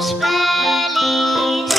Cumpleaños feliz,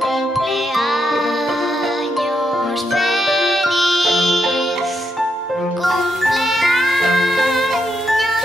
cumpleaños feliz, cumpleaños,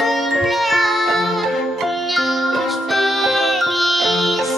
cumpleaños feliz,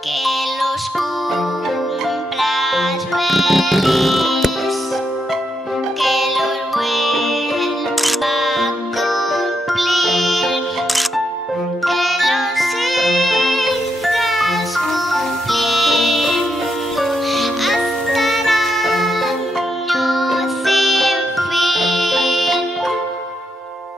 que los.